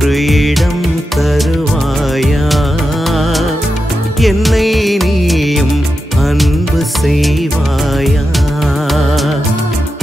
ஒரு இடம் தருவாயா? என்னை நீயும் அன்பு செய்வாயா?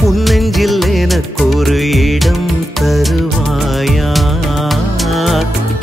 உன்னெஞ்சில் எனக்கு ஒரு இடம் தருவாயா?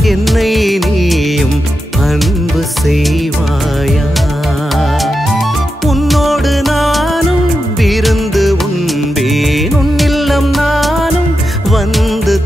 என்னை நீயும் அன்பு செய்வாயா?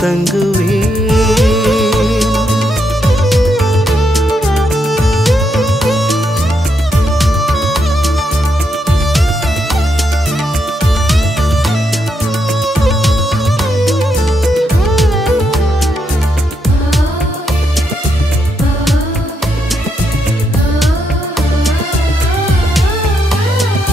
தங்குவே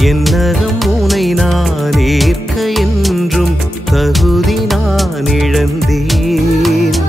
என்னகம் உனை நான் ஏற்க என்றும் தகுதி நான் இழந்தேன்.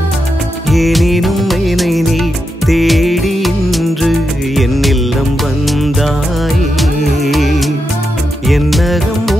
எனினும் என்னை நீ தேடி இன்று என் இல்லம் வந்தாயே. என்னகம்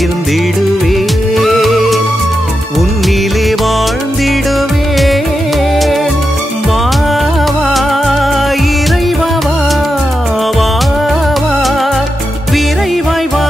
பகிர்ந்திடுவே உன்னிலே வாழ்ந்திடுவே வா வா இறைவா விரைவாய் வா.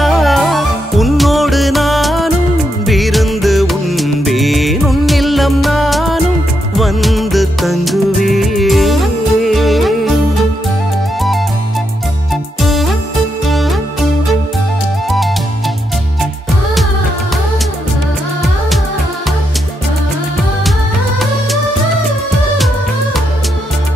உன்னோடு நானும் விருந்து உண்பேன். உன் இல்லம் நானும் வந்து தங்கு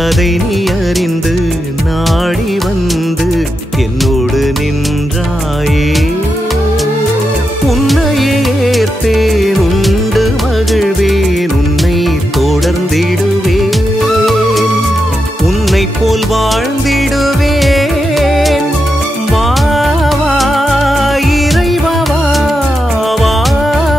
அதை நீ அறிந்து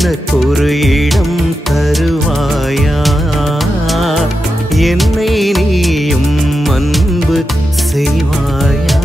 எனக்கொரு இடம் தருவாயா? என்னை நீயும் அன்பு செய்வாயா?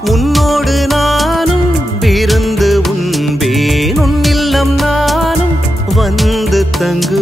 உன்னோடு நானும் விருந்து உண்பேன். உன் இல்லம் நானும் வந்து தங்கு